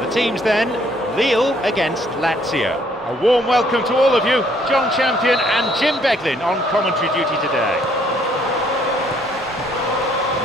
The teams then, Lille against Lazio. A warm welcome to all of you, John Champion and Jim Beglin on commentary duty today.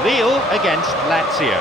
Lille against Lazio.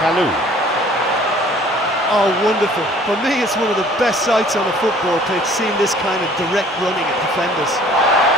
Kalou. Oh, wonderful. For me, it's one of the best sights on a football pitch, seeing this kind of direct running at defenders.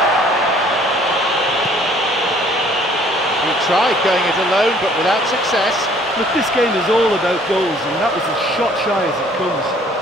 Tried going it alone, but without success. Look, this game is all about goals, and that was as shot shy as it comes.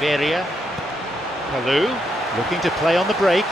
Beria. Kalou looking to play on the break.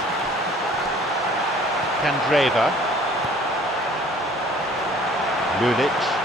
Candreva. Lulic.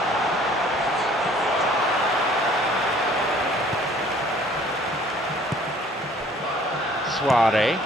Souaré.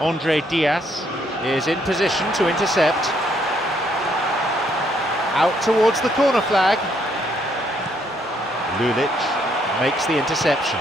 Andre Dias is in position to intercept. Out towards the corner flag. Lulic makes the interception.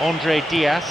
Andre Dias.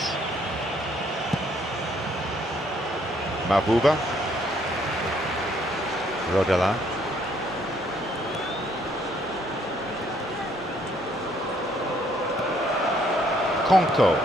Mavuba. Rodela. Konko.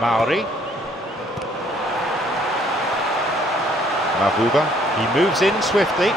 Mauri. Mavuba, he moves in swiftly.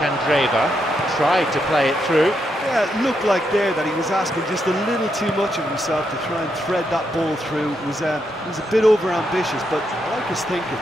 Candreva tried to play it through. Yeah, it looked like there that he was asking just a little too much of himself to try and thread that ball through. It was, uh, it was a bit over-ambitious, but I like his thinking.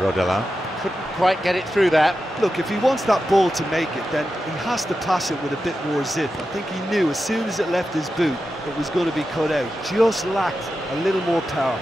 Rodela couldn't quite get it through that. Look, if he wants that ball to make it, then he has to pass it with a bit more zip. I think he knew as soon as it left his boot, it was going to be cut out. Just lacked a little more power.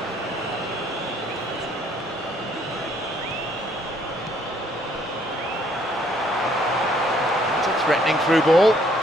It's a threatening through ball.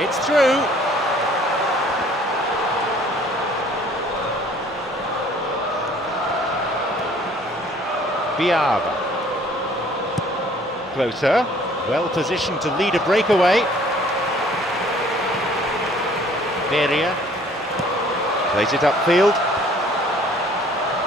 It's through. Biava. Closer, well positioned to lead a breakaway. Beria plays it upfield.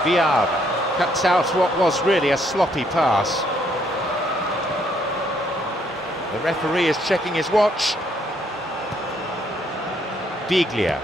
Biava cuts out what was really a sloppy pass. The referee is checking his watch. Biglia.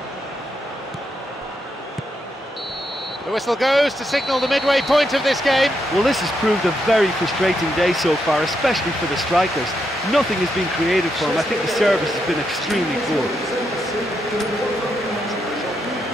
The whistle goes to signal the midway point of this game. Well, this has proved a very frustrating day so far, especially for the strikers. Nothing has been created for them. I think the service has been extremely poor.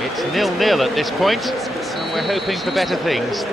It's nil-nil at this point, and we're hoping for better things.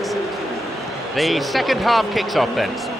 The second half kicks off then.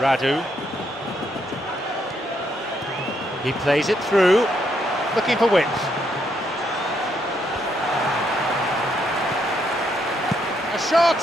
Radu. He plays it through, looking for width. A shot!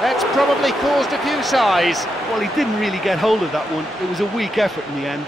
That's probably caused a few sighs. Well, he didn't really get hold of that one. It was a weak effort in the end.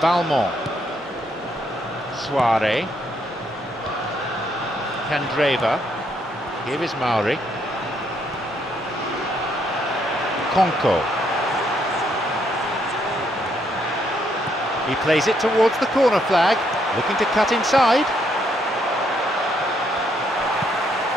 Balmont. Souaré. Candreva. Here is Mauri. Konko. He plays it towards the corner flag, looking to cut inside.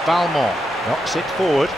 Balmont knocks it forward.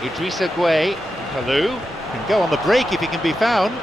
Idrissa Gueye, Kalou, can go on the break if he can be found.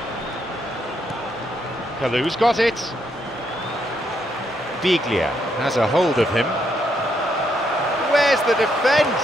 Kalou's got it. Biglia has a hold of him. Where's the defence?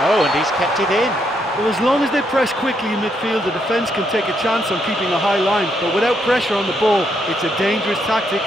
Oh, and he's kept it in. Well, as long as they press quickly in midfield, the defence can take a chance on keeping a high line. But without pressure on the ball, it's a dangerous tactic.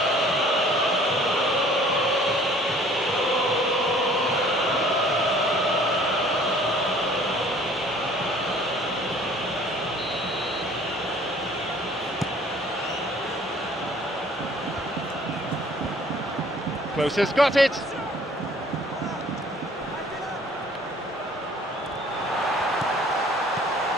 Klose's got it.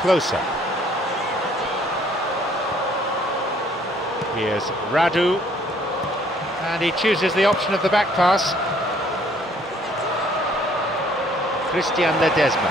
Klose. Here's Radu. And he chooses the option of the back pass. Christian Ledesma.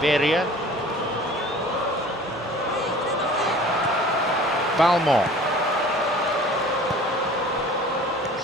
Beria. Balmont.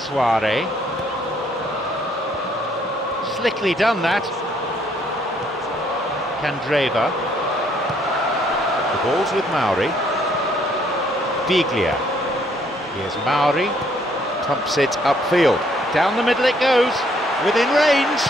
Souaré. Slickly done that. Candreva. The ball's with Mauri. Biglia. Here's Mauri. Pumps it upfield. Down the middle it goes. Within range.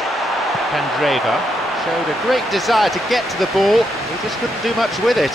Candreva showed a great desire to get to the ball. He just couldn't do much with it.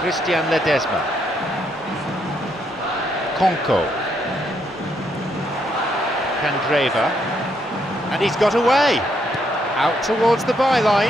Christian Ledesma. Konko. Candreva. And he's got away. Out towards the byline.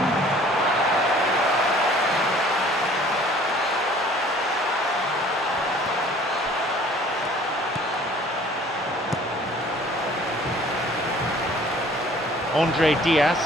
Andre Dias.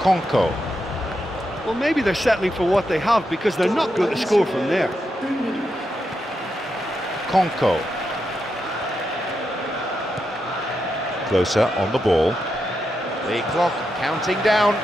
Konko. Well, maybe they're settling for what they have because they're not going to score from there. Konko. Closer on the ball. The clock counting down.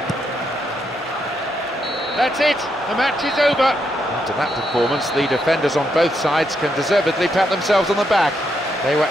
That's it. The match is over. After that performance, the defenders on both sides can deservedly pat themselves on the back. They were